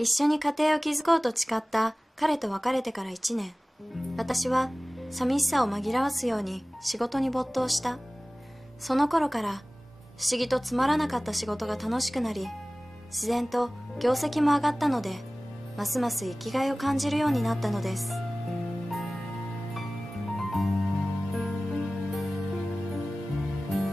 一緒に家庭を築こうと誓った彼と別れてから1年。私は寂しさを紛らわすように仕事に没頭した。その頃から不思議とつまらなかった仕事が楽しくなり自然と業績も上がったのでますます生きがいを感じるようになったのです。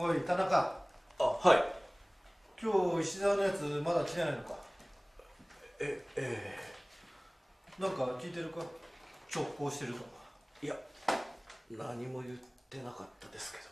おい田中。あはい。今日石沢のやつまだ来てないのか？ええなんか聞いてるか？直行してるといや何も言ってなかったですけど。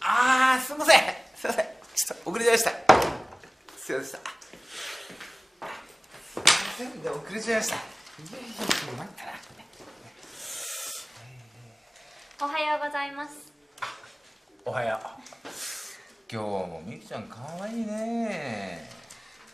ああすいません。すいません。ちょっと遅れちゃいました。すいませんでしたすいません。で遅れちゃいました。おはようございます。おはよう。今日もみきちゃんかわいいね。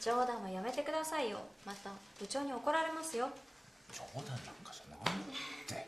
冗談はやめてくださいよ。また部長に怒られますよ。冗談なんかじゃないって。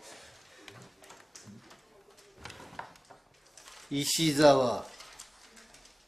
石沢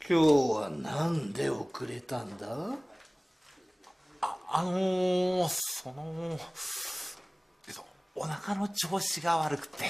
今日はなんで遅れたんだ？ああのー、そのえっとお腹の調子が悪くて。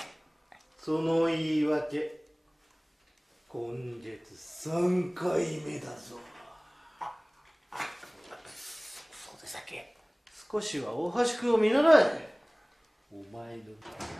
その言い訳今月3回目だぞ。そうでしたっけ？少しは大橋君を見習え。お前の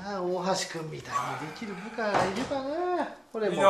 ああ大橋君みたいにできる部下がいればな。これも。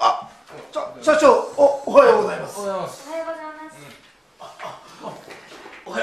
あ社長おおはようございます。おはようございます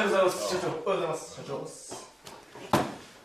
ようございます。社長。おはようございます。社長。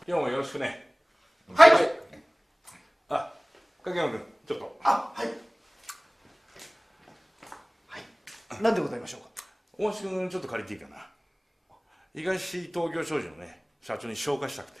今日もよろしくねはい。あ影山君ちょっと。あはい。はい。何でございましょうか？大橋君ちょっと借りていいかな。東東京商事のね社長に紹介したくて。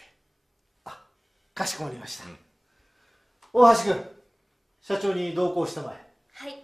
かしこまりました、大橋君社長に同行したまえ。はい。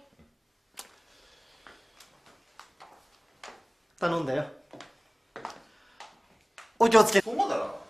頼んだよお気をつけ。そうだろ。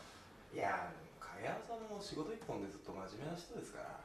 いや影山さんも仕事一本でずっと真面目な人ですから。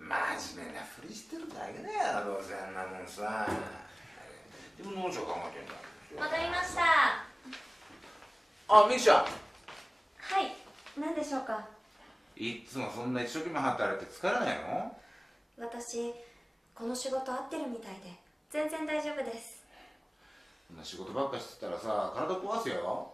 真面目なふりしてるだけだよどうせあんなもんさ。自分の文章考えてんだ。戻りました。あみきちゃんはい。何でしょうか？いっつもそんな一生懸命働いて疲れないの？私この仕事合ってるみたいで全然大丈夫です。そんな仕事ばっかしてたらさ体壊すよ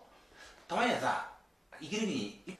たまにはさ息抜きに。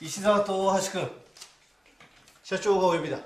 石沢と大橋君。社長がお呼びだ。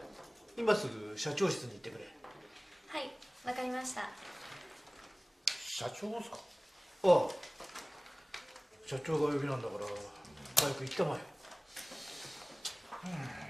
今すぐ社長室に行ってくれ。はいわかりました。社長ですか？ああ。社長がお呼びなんだから早く行ったまえ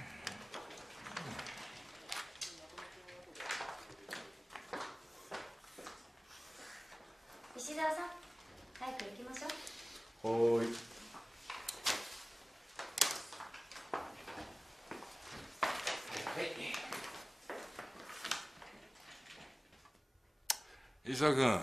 石澤さん早く行きましょう。はーい。伊沢君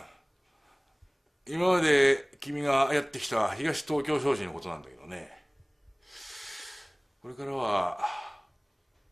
今まで君がやってきた東東京商事のことなんだけどね。これからは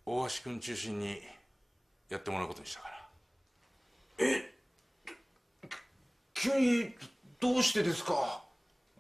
大橋君中心にやってもらうことにしたから急にどうしてですか？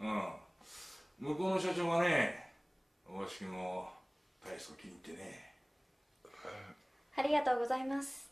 うん。向こうの社長がね大橋君を大層気に入ってね。ありがとうございます。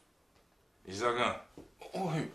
石澤君。おい。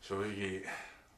正直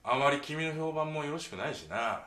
あまり君の評判もよろしくないしな。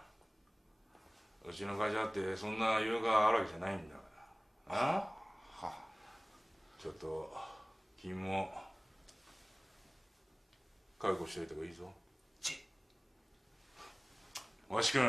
うちの会社だってそんな余裕があるわけじゃないんだ。からなちょっと君も覚悟しておいた方がいいぞわしくん。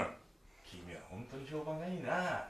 君は本当に評判がいいな。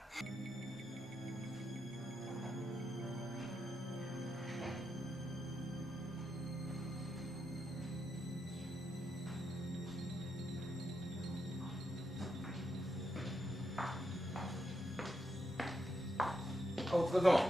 お疲れ様。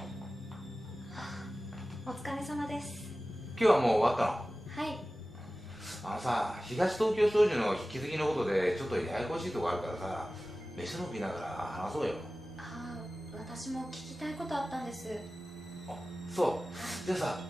お疲れ様です。今日はもう終わったの？あのさ東東京商事の引き継ぎのことでちょっとややこしいとこあるからさ飯飲みながら話そうよ。ああ私も聞きたいことあったんです。あそう。じゃあさ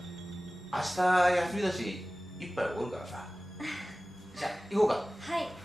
明日休みだし一杯おごるからさ。じゃあ行こうか。はい